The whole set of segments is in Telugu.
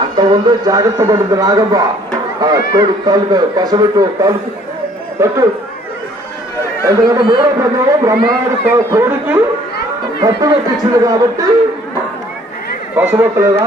అంత ముందు జాగ్రత్త పడింది నాగమ్మ. ఆ తోడు కాలు మీద పసబెట్టు కాలు పట్టు. ఎందుకంటే మూడో పందెం బ్రహ్మాడు తోడికి పట్టు పెట్టించింది కాబట్టి పసబెట్టలేదా?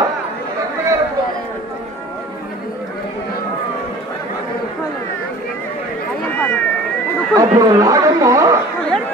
అప్పుడు నాగమ్మ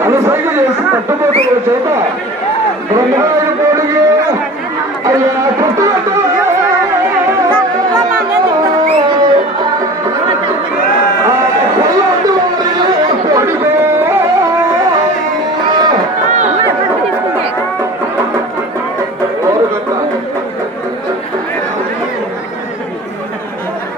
కనసైగ చేసి కట్టుబోతున్న చేత బ్రహ్మాడు కోడికి అయ్యా పట్టుబట్టు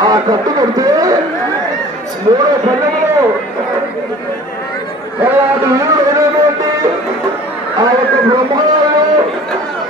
ఆ కట్టు కడితే మూడో పల్లెలో పోరాట వీరుడు అయినటువంటి ఆ యొక్క బ్రహ్మగారు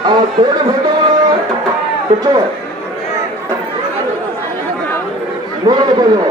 ఆ తోడి భద్రలో కూర్చో. మూడవ పదం.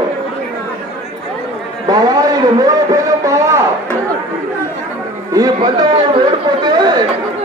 బావా ఇది మూడవ పదం బావా. ఈ పందెం ఓడిపోతే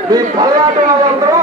మీ పల్లాటం వాళ్ళందరూ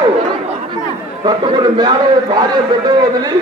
కట్టుకుని మేడ భార్య బిడ్డ వదిలి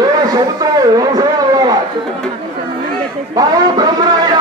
ఏ సొంతం వ్యవసాయం అవ్వాలి బాబు బ్రహ్మరాయుడ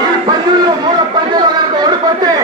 ఈ పందుల్లో మూడు పందులు కనుక ఓడిపోతే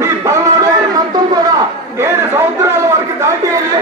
మీ పల్నాడు వారి మొత్తం కూడా ఏడు సంవత్సరాల వరకు దాటి వెళ్ళి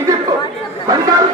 ఇది పంటారు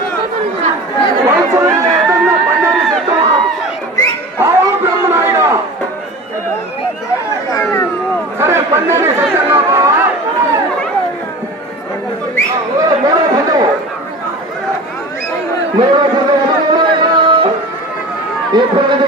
இப்பொழுது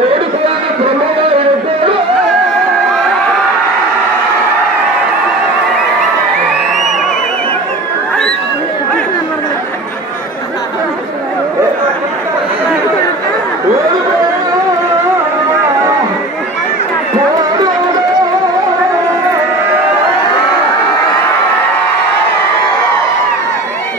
ஓடிப்போன பிரம்மோட Whoa!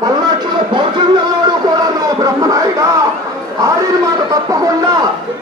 పల్లాక్షలో పౌరుషం కూడా నువ్వు బ్రహ్మనాయుడా ఆడిన మాట తప్పకుండా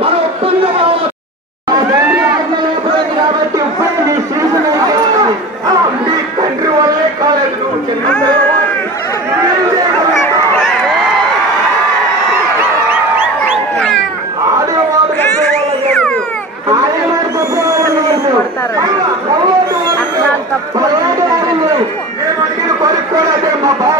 మన ఒప్పంద కాబట్టి ఇవ్వండి నీ సీజన్ మీ తండ్రి వల్లే కాలేదు నువ్వు చిన్న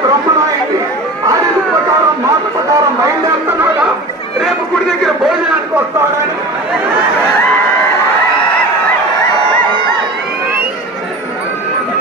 బ్రహ్మనాయుడి ఆడిన ప్రకారం మాట ప్రకారం బయలుదేరుతున్నాడా రేపు గుడి దగ్గర భోజనానికి వస్తాడని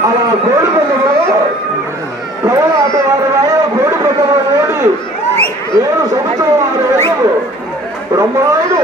అలా గోడి పండుగలో పోరాట వారి ఏడు సంవత్సరం ఆరు రోజులు బ్రహ్మరాయుడు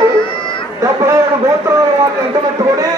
డెబ్బై ఏడు గోత్రాల వారిని ఎంటబెట్టుకొని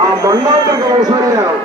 ఆ మండాంతరికి అవసరమయ్యారు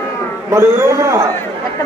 మరి ఈ రోజున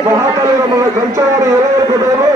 మహాతల్లి మన కంచవారి ఇరవై ఫోటోలు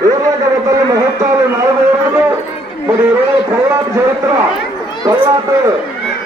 వీరకవతల్లి మహత్వాలు నలభై రోజులు మరి ఈ రోజు పల్లాటి చరిత్ర పల్లాటి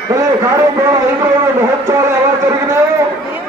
కలిగే కార్యక్రమం ఐదు రోజుల మహోత్సవాలు ఎలా జరిగినాయో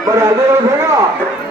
మరి అదే విధంగా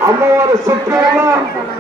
అమ్మవారి శక్తి వల్ల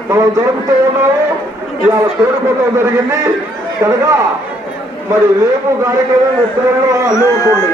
మనం జరుపుతూ ఉన్నాము. ఇవాళ తోడుకోవడం జరిగింది. కనుక మరి రేపు కార్యక్రమం ఉత్తరంలో అల్లు ఉంటుంది